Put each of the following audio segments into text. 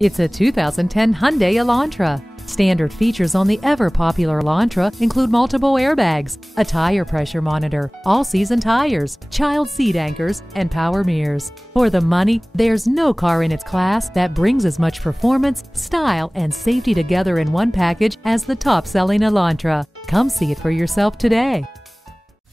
It's a 2010 Hyundai Elantra. Standard features on the ever popular Elantra include multiple airbags, a tire pressure monitor, all season tires, child seat anchors, and power mirrors. For the money, there's no car in its class that brings as much performance, style, and safety together in one package as the top selling Elantra. Come see it for yourself today.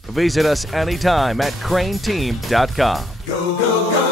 Visit us anytime at crainteam.com. Go, go, go.